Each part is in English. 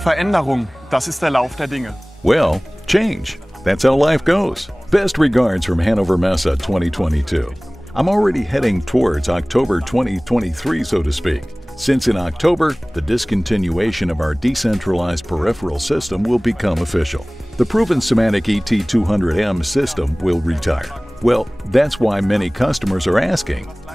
Veränderung, das ist der Lauf der Dinge. Well, change. That's how life goes. Best regards from Hanover Messe 2022. I'm already heading towards October 2023, so to speak. Since in October, the discontinuation of our decentralized peripheral system will become official. The proven Simatic ET200M system will retire. Well, that's why many customers are asking,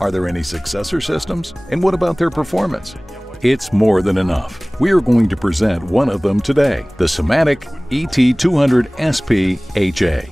are there any successor systems? And what about their performance? It's more than enough. We are going to present one of them today, the Simatic ET200SP-HA.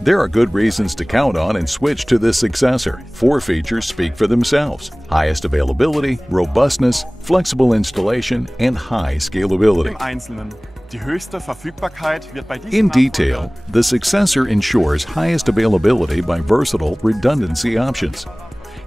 There are good reasons to count on and switch to this successor. Four features speak for themselves. Highest availability, robustness, flexible installation, and high scalability. Im Einzelnen. Die höchste Verfügbarkeit wird bei diesem In detail, the successor ensures highest availability by versatile redundancy options.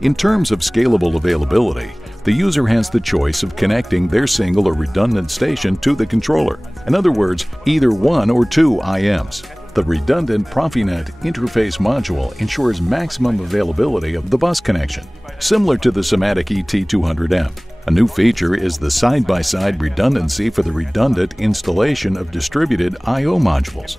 In terms of scalable availability, the user has the choice of connecting their single or redundant station to the controller. In other words, either one or two IMs. The redundant Profinet interface module ensures maximum availability of the bus connection, similar to the Simatic E ET200M. A new feature is the side-by-side redundancy for the redundant installation of distributed I/O modules.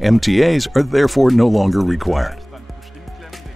MTAs are therefore no longer required.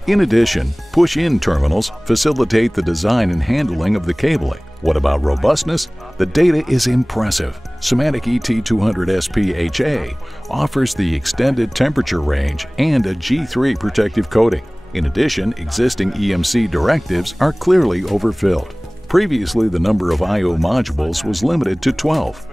In addition, push-in terminals facilitate the design and handling of the cabling. What about robustness? The data is impressive. Simatic E ET200SP-HA offers the extended temperature range and a G3 protective coating. In addition, existing EMC directives are clearly overfilled. Previously, the number of I/O modules was limited to 12.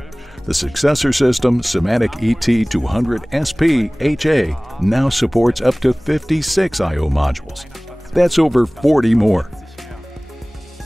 The successor system, Simatic E ET200SP-HA, now supports up to 56 I/O modules. That's over 40 more.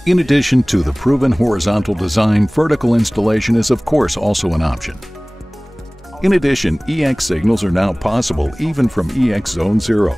In addition to the proven horizontal design, vertical installation is of course also an option. In addition, EX signals are now possible even from EX Zone 0.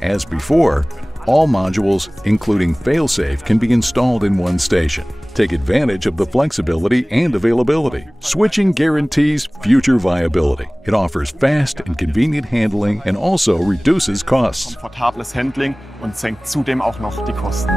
As before, all modules, including failsafe, can be installed in one station. Take advantage of the flexibility and availability. Switching guarantees future viability. It offers fast and convenient handling and also reduces costs. komfortables Handling und senkt zudem auch noch die Kosten.